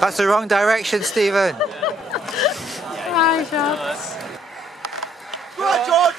That's the wrong direction, Steven. Hi, shots. Come on, George!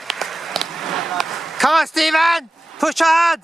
Come on, Steven! Push hard!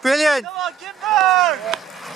Brilliant! Come on, Gimber!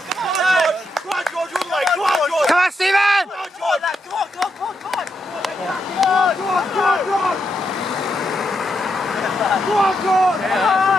Come on, George! Come on, George! Come on, George! Come on, Steven! Come on, George! Come on, come on, come on, come on! Come on, come on, come on! Come on, George! Come on!